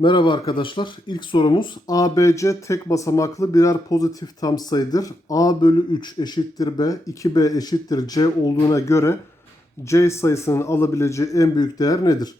Merhaba arkadaşlar. İlk sorumuz ABC tek basamaklı birer pozitif tam sayıdır. A bölü 3 eşittir B, 2B eşittir C olduğuna göre C sayısının alabileceği en büyük değer nedir?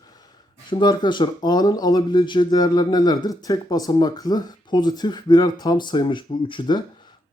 Şimdi arkadaşlar A'nın alabileceği değerler nelerdir? Tek basamaklı pozitif birer tam sayıymış bu üçü de.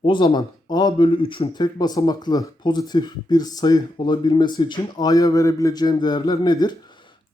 O zaman A bölü 3'ün tek basamaklı pozitif bir sayı olabilmesi için A'ya verebileceğim değerler nedir?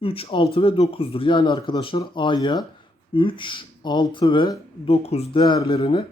3, 6 ve 9'dur. Yani arkadaşlar A'ya 3, 6 ve 9 değerlerini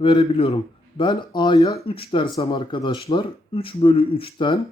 verebiliyorum. Ben A'ya 3 dersem arkadaşlar 3 bölü 3'ten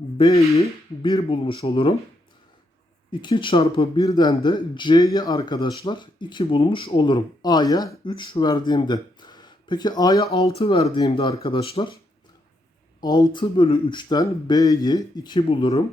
B'yi 1 bulmuş olurum. 2 çarpı 1'den de C'yi arkadaşlar 2 bulmuş olurum. A'ya 3 verdiğimde. Peki A'ya 6 verdiğimde arkadaşlar 6 bölü 3'ten B'yi 2 bulurum.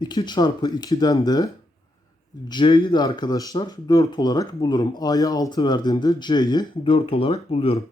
2 çarpı 2'den de C'yi de arkadaşlar 4 olarak bulurum. A'ya 6 verdiğimde C'yi 4 olarak buluyorum.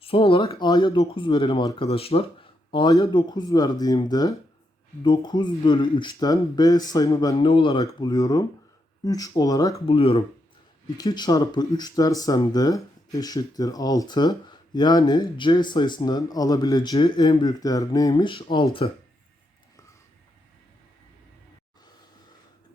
Son olarak A'ya 9 verelim arkadaşlar. A'ya 9 verdiğimde 9 bölü 3'ten B sayımı ben ne olarak buluyorum? 3 olarak buluyorum. 2 çarpı 3 dersem de eşittir 6. Yani C sayısından alabileceği en büyük değer neymiş? 6.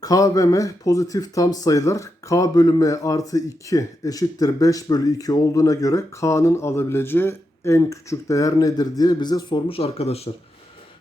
K ve pozitif tam sayılar. K bölü M artı 2 eşittir 5 bölü 2 olduğuna göre K'nın alabileceği en küçük değer nedir diye bize sormuş arkadaşlar.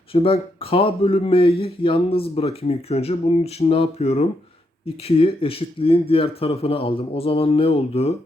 Şimdi ben K bölü M'yi yalnız bırakayım ilk önce. Bunun için ne yapıyorum? 2'yi eşitliğin diğer tarafına aldım. O zaman ne oldu?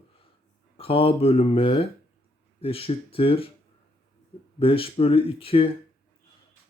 K bölü M eşittir 5 bölü 2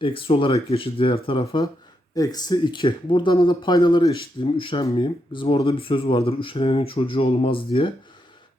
eksi olarak geçti diğer tarafa. Eksi 2. Buradan da paydaları eşitleyeyim. Üşenmeyeyim. Bizim orada bir söz vardır. Üşenenin çocuğu olmaz diye.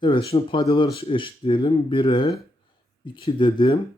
Evet şimdi paydaları eşitleyelim. 1'e 2 dedim.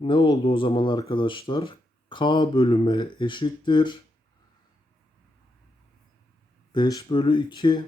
Ne oldu o zaman arkadaşlar? K bölüme eşittir. 5 bölü 2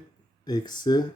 eksi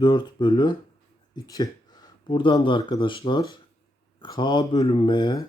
4 bölü 2. Buradan da arkadaşlar K bölüme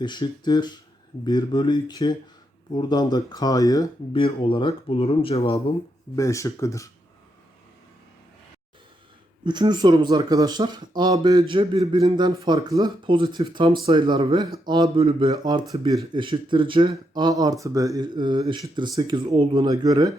eşittir. 1 bölü 2. Buradan da K'yı 1 olarak bulurum. Cevabım B şıkkıdır. Üçüncü sorumuz arkadaşlar. A, B, C birbirinden farklı pozitif tam sayılar ve A bölü B artı 1 eşittir C. A artı B e, eşittir 8 olduğuna göre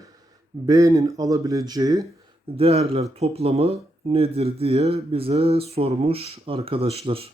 B'nin alabileceği değerler toplamı nedir diye bize sormuş arkadaşlar.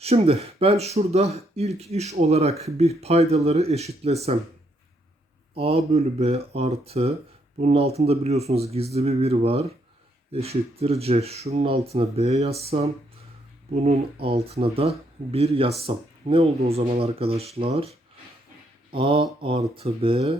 Şimdi ben şurada ilk iş olarak bir paydaları eşitlesem. A bölü B artı bunun altında biliyorsunuz gizli bir 1 var. Eşittir C. Şunun altına B yazsam. Bunun altına da 1 yazsam. Ne oldu o zaman arkadaşlar? A artı B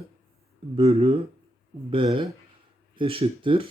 bölü B eşittir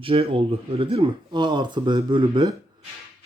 C oldu. Öyle değil mi? A artı B bölü B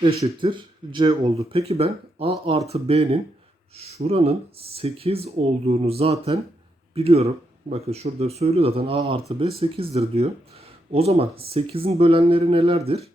eşittir C oldu. Peki ben A artı B'nin şuranın 8 olduğunu zaten biliyorum. Bakın şurada söylüyor zaten A artı B 8'dir diyor. O zaman 8'in bölenleri nelerdir?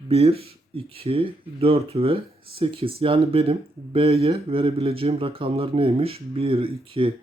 1, 2, 4 ve 8. Yani benim B'ye verebileceğim rakamlar neymiş? 1, 2,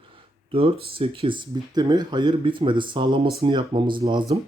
4, 8. Bitti mi? Hayır bitmedi. Sağlamasını yapmamız lazım.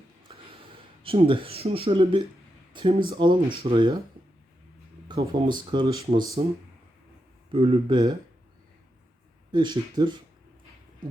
Şimdi şunu şöyle bir temiz alalım şuraya. Kafamız karışmasın. Bölü B eşittir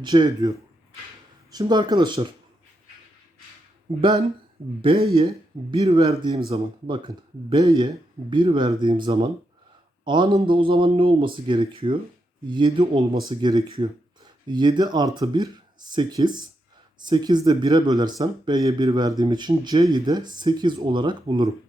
C diyor. Şimdi arkadaşlar ben B'ye 1 verdiğim zaman bakın B'ye 1 verdiğim zaman A'nın da o zaman ne olması gerekiyor? 7 olması gerekiyor. 7 artı 1 8. 8 de 1'e bölersem B'ye 1 verdiğim için C'yi de 8 olarak bulurum.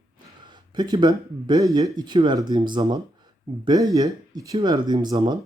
Peki ben B'ye 2 verdiğim zaman B'ye 2 verdiğim zaman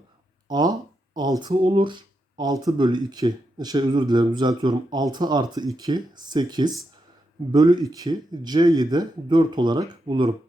A 6 olur. 6 bölü 2 şey özür dilerim düzeltiyorum 6 artı 2 8 bölü 2 C'yi de 4 olarak bulurum.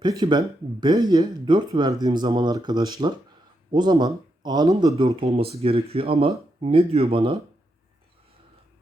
Peki ben B'ye 4 verdiğim zaman arkadaşlar o zaman A'nın da 4 olması gerekiyor ama ne diyor bana?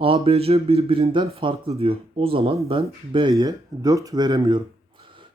ABC birbirinden farklı diyor. O zaman ben B'ye 4 veremiyorum.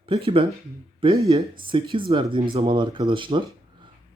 Peki ben B'ye 8 verdiğim zaman arkadaşlar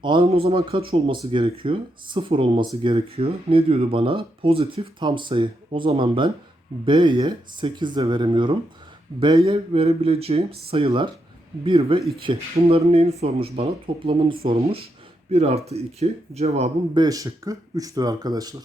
A'nın o zaman kaç olması gerekiyor? 0 olması gerekiyor. Ne diyordu bana? Pozitif tam sayı. O zaman ben B'ye 8 de veremiyorum. B'ye verebileceğim sayılar 1 ve 2. Bunların neyini sormuş bana? Toplamını sormuş. 1 artı 2. Cevabım B şıkkı 3'tür arkadaşlar.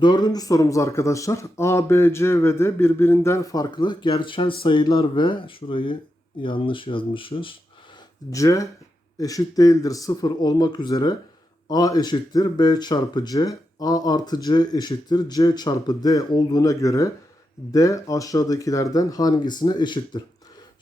Dördüncü sorumuz arkadaşlar. A, B, C ve D birbirinden farklı gerçel sayılar ve şurayı yanlış yazmışız. C eşit değildir 0 olmak üzere A eşittir B çarpı C. A artı C eşittir C çarpı D olduğuna göre D aşağıdakilerden hangisine eşittir?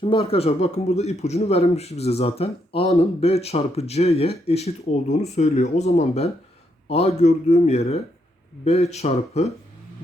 Şimdi arkadaşlar bakın burada ipucunu vermiş bize zaten. A'nın B çarpı C'ye eşit olduğunu söylüyor. O zaman ben A gördüğüm yere B çarpı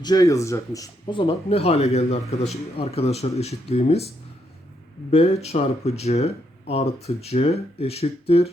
C yazacakmış. O zaman ne hale geldi arkadaş, arkadaşlar eşitliğimiz? B çarpı C artı C eşittir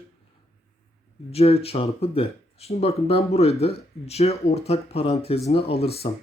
C çarpı D. Şimdi bakın ben burayı da C ortak parantezine alırsam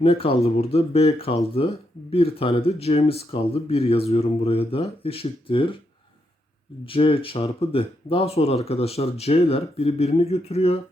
ne kaldı burada? B kaldı. Bir tane de C'miz kaldı. 1 yazıyorum buraya da. Eşittir. C çarpı D. Daha sonra arkadaşlar C'ler birbirini götürüyor.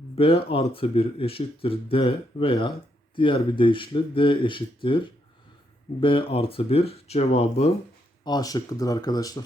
B artı 1 eşittir D veya diğer bir deyişle D eşittir. B artı 1 cevabım A şıkkıdır arkadaşlar.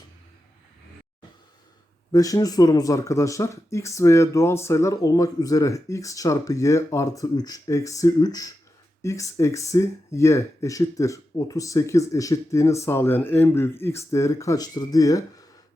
Beşinci sorumuz arkadaşlar. X ve Y doğal sayılar olmak üzere x çarpı y artı 3 eksi 3 x eksi y eşittir 38 eşitliğini sağlayan en büyük x değeri kaçtır diye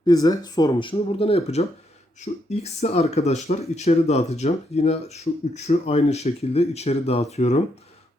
bize sormuş. Şimdi burada ne yapacağım? Şu x'i arkadaşlar içeri dağıtacağım. Yine şu 3'ü aynı şekilde içeri dağıtıyorum.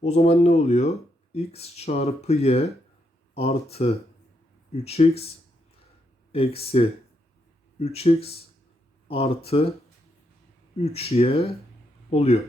O zaman ne oluyor? x çarpı y artı 3x eksi 3x artı 3y oluyor.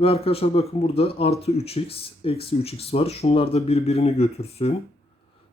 Ve arkadaşlar bakın burada artı 3x eksi 3x var. Şunlar da birbirini götürsün.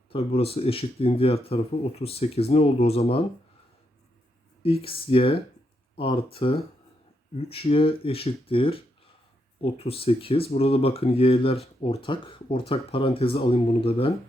Tabi burası eşitliğin diğer tarafı 38. Ne oldu o zaman? Xy artı 3y eşittir 38. Burada bakın y'ler ortak. Ortak parantezi alayım bunu da ben.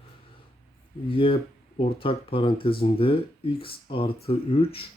y ortak parantezinde x artı 3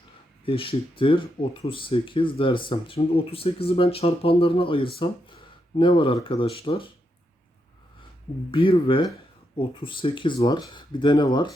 eşittir 38 dersem. Şimdi 38'i ben çarpanlarına ayırsam ne var arkadaşlar? 1 ve 38 var. Bir de ne var?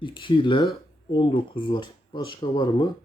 2 ile 19 var. Başka var mı?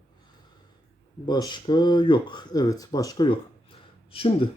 Başka yok. Evet başka yok. Şimdi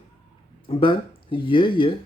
ben y'ye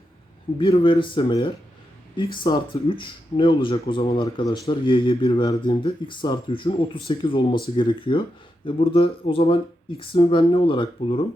1 verirsem eğer x artı 3 ne olacak o zaman arkadaşlar? y'ye 1 verdiğimde x artı 3'ün 38 olması gerekiyor. E burada o zaman x'imi ben ne olarak bulurum?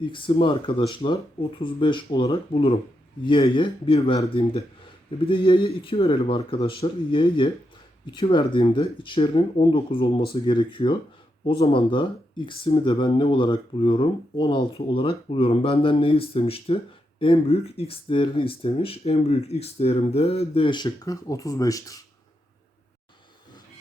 x'imi arkadaşlar 35 olarak bulurum. y'ye 1 verdiğimde. E bir de y'ye 2 verelim arkadaşlar. y'ye 2 verdiğimde içerinin 19 olması gerekiyor. O zaman da x'imi de ben ne olarak buluyorum? 16 olarak buluyorum. Benden ne istemişti? En büyük x değerini istemiş. En büyük x değerim de D şıkkı 35'tir.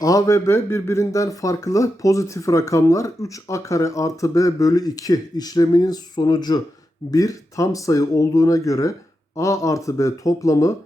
A ve B birbirinden farklı pozitif rakamlar 3a kare artı b bölü 2 işleminin sonucu bir tam sayı olduğuna göre a artı b toplamı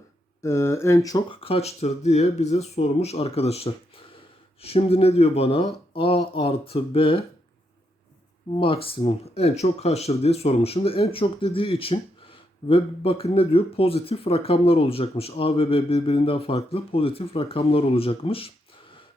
e, en çok kaçtır diye bize sormuş arkadaşlar. Şimdi ne diyor bana? a artı b maksimum en çok kaçtır diye sormuş. Şimdi en çok dediği için ve bakın ne diyor? Pozitif rakamlar olacakmış. A ve B birbirinden farklı pozitif rakamlar olacakmış.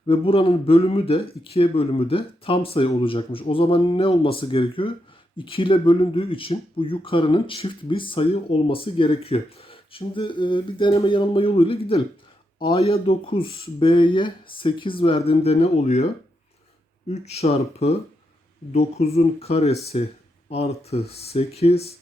Ve buranın bölümü de ikiye bölümü de tam sayı olacakmış. O zaman ne olması gerekiyor? 2 ile bölündüğü için bu yukarının çift bir sayı olması gerekiyor. Şimdi e, bir deneme yanılma yoluyla gidelim. A'ya 9, B'ye 8 verdiğimde ne oluyor? 3 çarpı 9'un karesi artı 8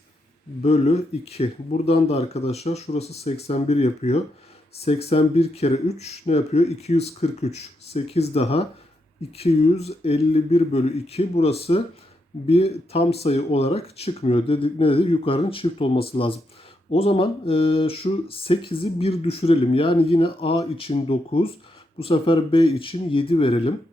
bölü 2. Buradan da arkadaşlar şurası 81 yapıyor. 81 kere 3 ne yapıyor? 243. 8 daha 251 bölü 2. Burası bir tam sayı olarak çıkmıyor. Dedik, ne dedik? Yukarının çift olması lazım. O zaman e, şu 8'i bir düşürelim. Yani yine A için 9. Bu sefer B için 7 verelim.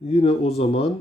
Yine o zaman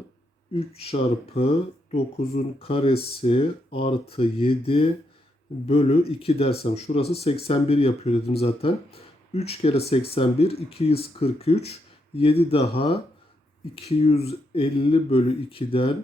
3 çarpı 9'un karesi artı 7 bölü 2 dersem şurası 81 yapıyor dedim zaten. 3 kere 81 243 7 daha 250 bölü 2'den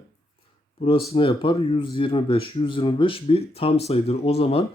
burası ne yapar? 125. 125 bir tam sayıdır. O zaman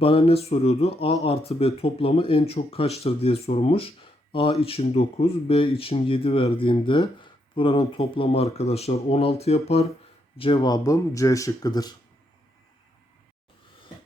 bana ne soruyordu? A artı B toplamı en çok kaçtır diye sormuş. A için 9, B için 7 verdiğinde buranın toplamı arkadaşlar 16 yapar. Cevabım C şıkkıdır.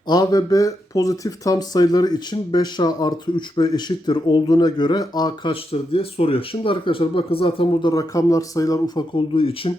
A ve B pozitif tam sayıları için 5A artı 3B eşittir olduğuna göre A kaçtır diye soruyor. Şimdi arkadaşlar bakın zaten burada rakamlar sayılar ufak olduğu için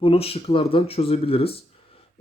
bunu şıklardan çözebiliriz.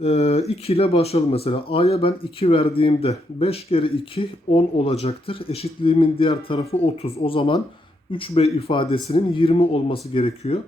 Ee, 2 ile başlayalım mesela. A'ya ben 2 verdiğimde 5 kere 2 10 olacaktır. Eşitliğimin diğer tarafı 30. O zaman 3B ifadesinin 20 olması gerekiyor.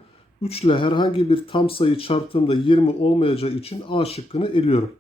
3 ile herhangi bir tam sayı çarptığımda 20 olmayacağı için A şıkkını eliyorum.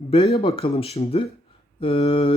B'ye bakalım şimdi. Ee,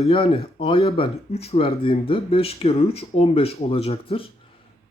yani A'ya ben 3 verdiğimde 5 kere 3 15 olacaktır.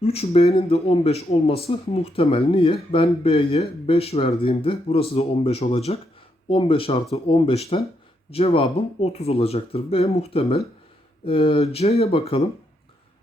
3B'nin de 15 olması muhtemel. Niye? Ben B'ye 5 verdiğimde burası da 15 olacak. 15 artı 15'ten cevabım 30 olacaktır. B muhtemel. Ee, C'ye bakalım.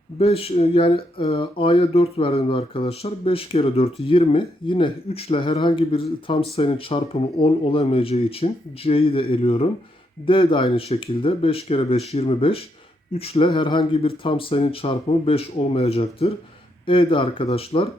5 e, yani e, A'ya 4 verdiğimde arkadaşlar 5 kere 4 20. Yine 3 ile herhangi bir tam sayının çarpımı 10 olamayacağı için C'yi de eliyorum. D de aynı şekilde 5 kere 5 25. 3 ile herhangi bir tam sayının çarpımı 5 olmayacaktır. E de arkadaşlar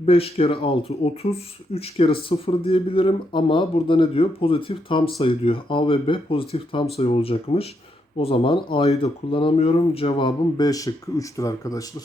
5 kere 6 30. 3 kere 0 diyebilirim ama burada ne diyor? Pozitif tam sayı diyor. A ve B pozitif tam sayı olacakmış. O zaman A'yı da kullanamıyorum. Cevabım B şıkkı 3'tür arkadaşlar.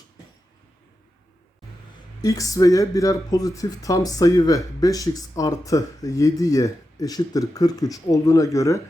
X ve Y birer pozitif tam sayı ve 5x artı 7y eşittir 43 olduğuna göre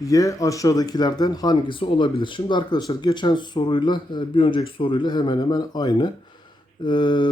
y aşağıdakilerden hangisi olabilir? Şimdi arkadaşlar geçen soruyla e, bir önceki soruyla hemen hemen aynı. Ee,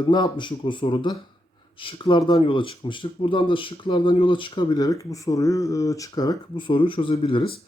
ne yapmıştık o soruda? Şıklardan yola çıkmıştık. Buradan da şıklardan yola çıkabilerek bu soruyu e, çıkarak bu soruyu çözebiliriz.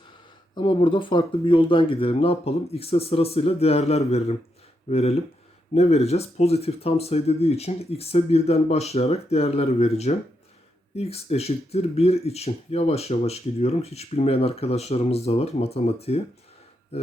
Ama burada farklı bir yoldan gidelim. Ne yapalım? X'e sırasıyla değerler veririm. Verelim. Ne vereceğiz? Pozitif tam sayı dediği için X'e birden başlayarak değerler vereceğim. X eşittir 1 için. Yavaş yavaş gidiyorum. Hiç bilmeyen arkadaşlarımız da var matematiği. Ee,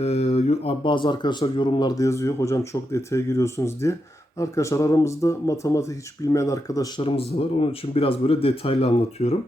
bazı arkadaşlar yorumlarda yazıyor. Hocam çok detaya giriyorsunuz diye. Arkadaşlar aramızda matematik hiç bilmeyen arkadaşlarımız da var. Onun için biraz böyle detaylı anlatıyorum.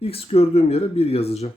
X gördüğüm yere 1 yazacağım.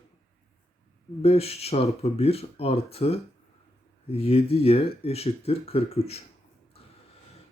5 çarpı 1 artı 7y eşittir 43.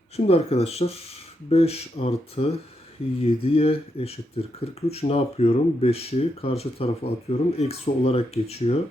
Şimdi arkadaşlar 5 artı 7y eşittir 43. Ne yapıyorum? 5'i karşı tarafa atıyorum. Eksi olarak geçiyor.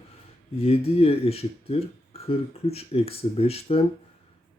7y eşittir 43 eksi 5'ten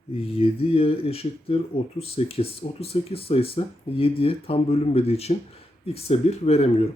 7y eşittir 38. 38 sayısı 7'ye tam bölünmediği için x'e 1 veremiyorum.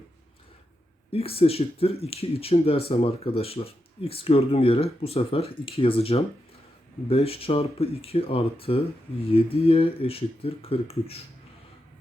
x eşittir 2 için dersem arkadaşlar. x gördüğüm yere bu sefer 2 yazacağım. 5 çarpı 2 artı 7y eşittir 43.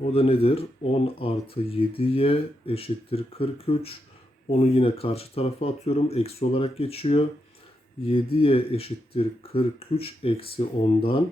O da nedir? 10 artı 7y eşittir 43. Onu yine karşı tarafa atıyorum. Eksi olarak geçiyor. 7y eşittir 43 eksi 10'dan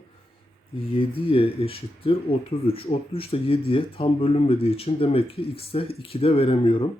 7y eşittir 33. 33 de 7'ye tam bölünmediği için demek ki x'e 2'de veremiyorum.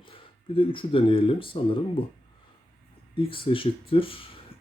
Bir de 3'ü deneyelim. Sanırım bu. x eşittir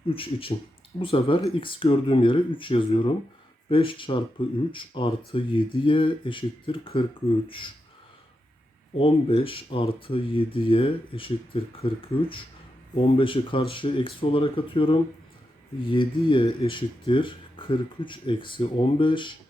3 için. Bu sefer x gördüğüm yere 3 yazıyorum. 5 çarpı 3 artı 7y eşittir 43. 15 artı 7y eşittir 43. 15'i karşı eksi olarak atıyorum. 7y eşittir 43 eksi 15.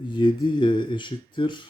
7y eşittir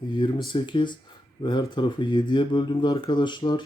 28 ve her tarafı 7'ye böldüğümde arkadaşlar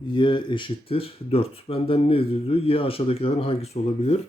y eşittir 4. Benden ne diyordu? Y aşağıdakilerin hangisi olabilir?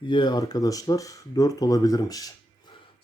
Y arkadaşlar 4 olabilirmiş.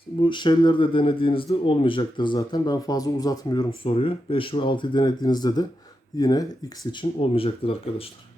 Bu şeyleri de denediğinizde olmayacaktır zaten. Ben fazla uzatmıyorum soruyu. 5 ve 6 denediğinizde de yine x için olmayacaktır arkadaşlar.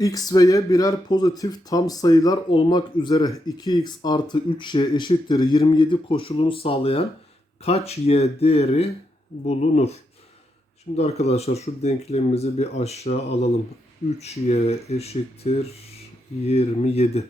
X ve y birer pozitif tam sayılar olmak üzere 2x artı 3y eşittir 27 koşulunu sağlayan kaç y değeri bulunur? Şimdi arkadaşlar şu denklemimizi bir aşağı alalım. 3y eşittir 27.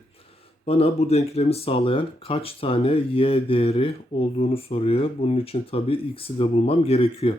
Bana bu denklemi sağlayan kaç tane y değeri olduğunu soruyor. Bunun için tabi x'i de bulmam gerekiyor.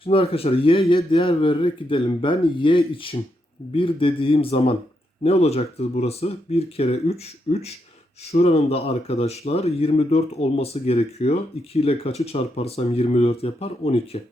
Şimdi arkadaşlar y'ye değer vererek gidelim. Ben y için 1 dediğim zaman ne olacaktır burası? 1 kere 3, 3. Şuranın da arkadaşlar 24 olması gerekiyor. 2 ile kaçı çarparsam 24 yapar? 12.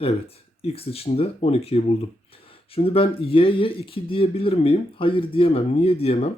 Evet. X için de 12'yi buldum. Şimdi ben y'ye 2 diyebilir miyim? Hayır diyemem. Niye diyemem?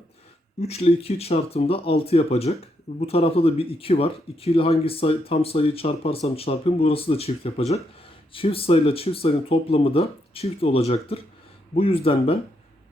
3 ile 2 çarptığımda 6 yapacak. Bu tarafta da bir 2 var. 2 ile hangi sayı, tam sayıyı çarparsam çarpayım burası da çift yapacak. Çift sayıyla çift sayının toplamı da çift olacaktır. Bu yüzden ben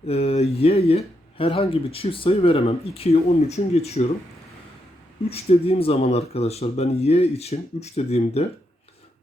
e, y'ye herhangi bir çift sayı veremem. 2'yi 13'ün geçiyorum. 3 dediğim zaman arkadaşlar ben y için 3 dediğimde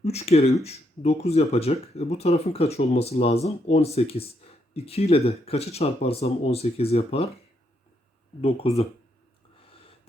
3 kere 3 9 yapacak. E, bu tarafın kaç olması lazım? 18. 2 ile de kaçı çarparsam 18 yapar? 9'u.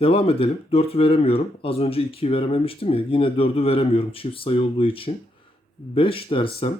Devam edelim. 4 veremiyorum. Az önce 2'yi verememiştim ya. Yine 4'ü veremiyorum çift sayı olduğu için. 5 dersem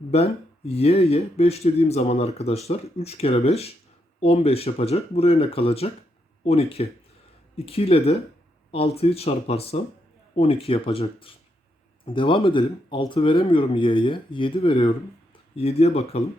ben y'ye 5 dediğim zaman arkadaşlar 3 kere 5 15 yapacak. Buraya ne kalacak? 12. 2 ile de 6'yı çarparsam 12 yapacaktır. Devam edelim. 6 veremiyorum y'ye. 7 veriyorum. 7'ye bakalım.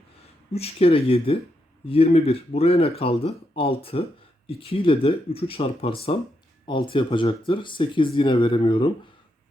3 kere 7 21. Buraya ne kaldı? 6. 2 ile de 3'ü çarparsam 6 yapacaktır. 8 yine veremiyorum.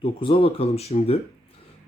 9'a bakalım şimdi.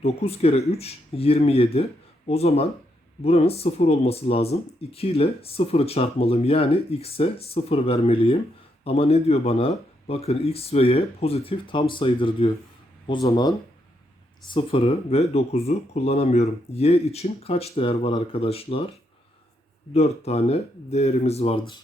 9 kere 3 27. O zaman buranın 0 olması lazım. 2 ile 0'ı çarpmalıyım. Yani x'e 0 vermeliyim. Ama ne diyor bana? Bakın x ve y pozitif tam sayıdır diyor. O zaman 0'ı ve 9'u kullanamıyorum. Y için kaç değer var arkadaşlar? 4 tane değerimiz vardır.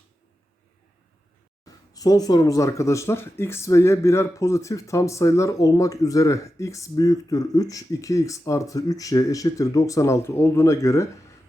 Son sorumuz arkadaşlar. X ve Y birer pozitif tam sayılar olmak üzere x büyüktür 3, 2x artı 3y eşittir 96 olduğuna göre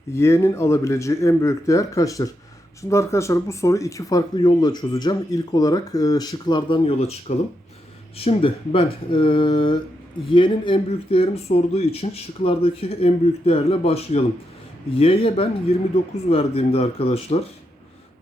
y'nin alabileceği en büyük değer kaçtır? Şimdi arkadaşlar bu soruyu iki farklı yolla çözeceğim. İlk olarak e, şıklardan yola çıkalım. Şimdi ben e, y'nin en büyük değerini sorduğu için şıklardaki en büyük değerle başlayalım. y'ye ben 29 verdiğimde arkadaşlar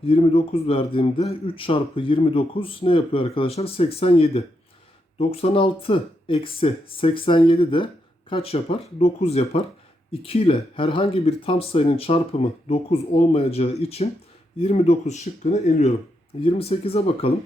29 verdiğimde 3 çarpı 29 ne yapıyor arkadaşlar? 87. 96 eksi 87 de kaç yapar? 9 yapar. 2 ile herhangi bir tam sayının çarpımı 9 olmayacağı için 29 şıkkını eliyorum. 28'e bakalım.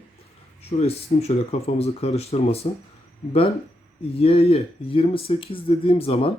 Şurayı sileyim şöyle kafamızı karıştırmasın. Ben y'ye 28 dediğim zaman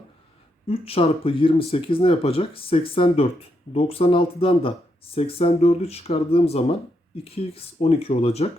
3 çarpı 28 ne yapacak? 84. 96'dan da 84'ü çıkardığım zaman 2x 12 olacak.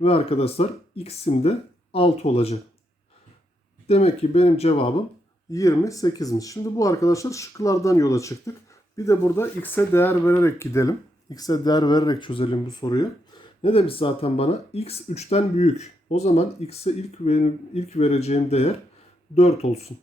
Ve arkadaşlar x'im de 6 olacak. Demek ki benim cevabım 28'miş. Şimdi bu arkadaşlar şıklardan yola çıktık. Bir de burada x'e değer vererek gidelim. X'e değer vererek çözelim bu soruyu. Ne demiş zaten bana? X 3'ten büyük. O zaman x'e ilk, ilk vereceğim değer 4 olsun.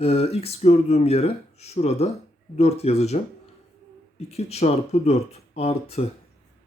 Ee, x gördüğüm yere şurada 4 yazacağım. 2 çarpı 4 artı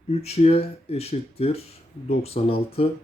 3y eşittir 96.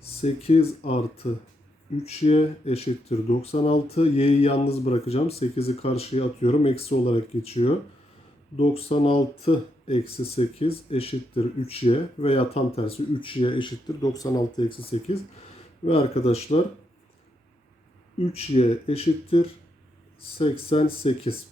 8 artı 3y eşittir 96. Y'yi yalnız bırakacağım. 8'i karşıya atıyorum. Eksi olarak geçiyor. 96 eksi 8 eşittir 3y veya tam tersi 3y eşittir 96 eksi 8. Ve arkadaşlar 3y eşittir 88.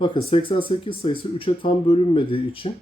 Bakın 88 sayısı 3'e tam bölünmediği için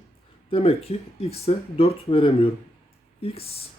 demek ki x'e 4 veremiyorum. x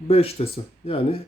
5 desem. Yani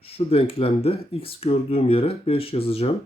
şu denklemde x gördüğüm yere 5 yazacağım.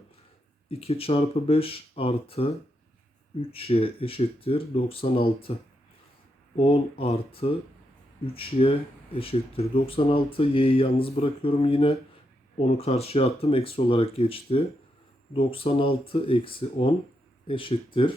2 çarpı 5 artı 3y eşittir 96. 10 artı 3y eşittir 96. y'yi yalnız bırakıyorum yine. Onu karşıya attım. Eksi olarak geçti. 96 eksi 10 eşittir.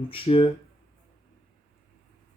3y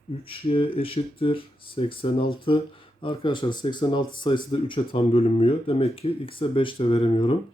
3y eşittir 86. Arkadaşlar 86 sayısı da 3'e tam bölünmüyor. Demek ki x'e 5 de veremiyorum.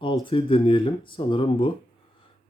6'yı deneyelim. Sanırım bu.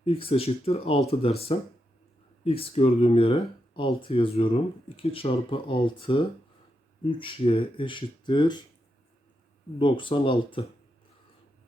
x eşittir 6 dersem x gördüğüm yere 6 yazıyorum. 2 çarpı 6 3y eşittir 96.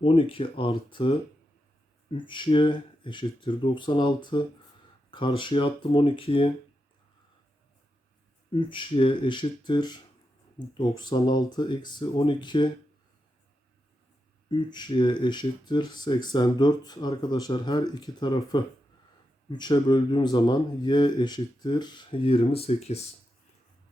12 artı 3y eşittir 96. Karşıya attım 12'yi. 3y eşittir 96 eksi 12. 3y eşittir 84. Arkadaşlar her iki tarafı 3'e böldüğüm zaman y eşittir 28.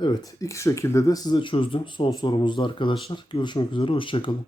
Evet iki şekilde de size çözdüm son sorumuzda arkadaşlar. Görüşmek üzere hoşçakalın.